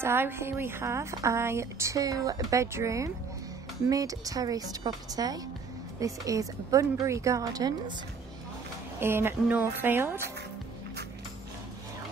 So here we have a two bedroom mid terraced property. This is Bunbury Gardens in Northfield.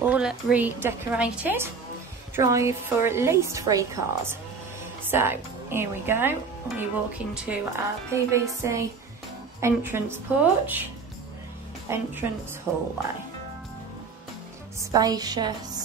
All redecorated. Drive for at least three cars. So here we go. We walk into our PVC entrance porch, entrance hallway. Spacious,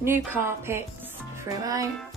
new carpets throughout,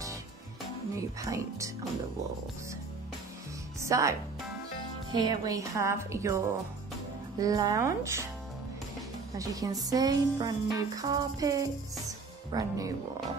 new paint on the walls. So here we have your lounge. As you can see, brand new carpets, brand new wall.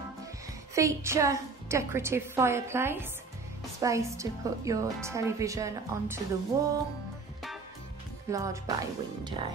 Feature decorative fireplace, space to put your television onto the wall, large bay window.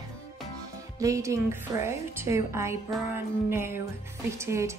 Leading through to a brand new fitted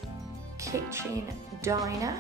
kitchen diner.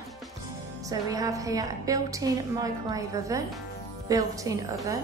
So we have here a built-in microwave oven, built-in oven,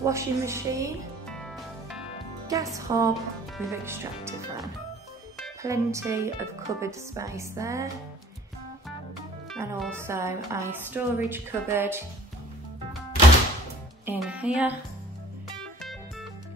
washing machine, gas hob with extractor fan. Plenty of cupboard space there. And also a storage cupboard in here.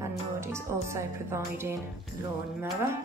Landlord is also providing lawn mower,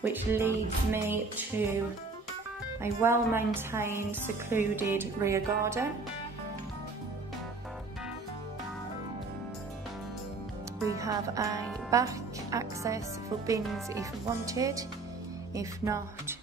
which leads me to a well-maintained, secluded rear garden. We have a back access for bins if wanted. If not,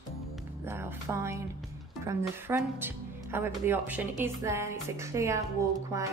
they are fine from the front. However, the option is there. It's a clear walkway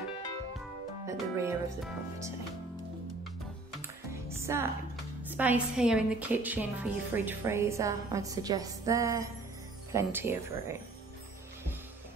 at the rear of the property. So, space here in the kitchen for your fridge freezer, I'd suggest there. Plenty of room.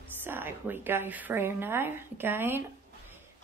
So, we go through now, again,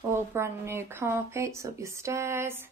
all brand new carpets up your stairs.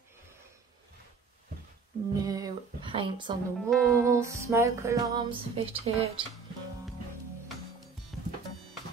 New paints on the walls, smoke alarms fitted.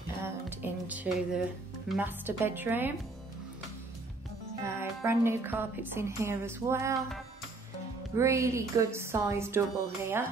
And into the master bedroom. So brand new carpets in here as well. Really good size double here.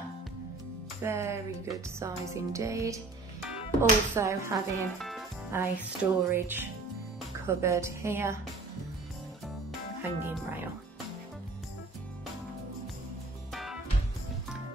Very good size indeed. Also having a storage cupboard here, hanging rail.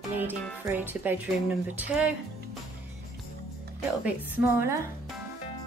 Leading through to bedroom number two. A little bit smaller,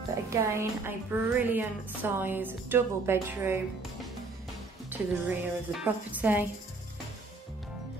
but again, a brilliant size double bedroom to the rear of the property.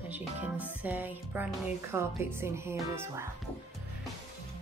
As you can see, brand new carpets in here as well.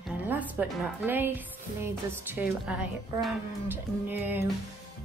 And last but not least, leads us to a brand new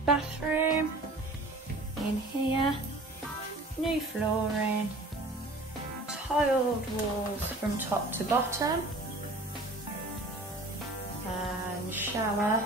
bathroom in here. New flooring, tiled walls from top to bottom. Shower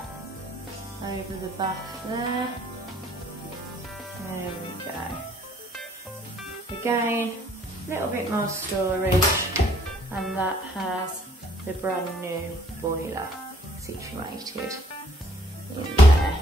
over the bath there. There we go. Again, a little bit more storage and that has the brand new boiler situated in there.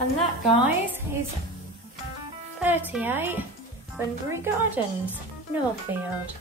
And that, guys, is 38 Bunbury Gardens, Northfield.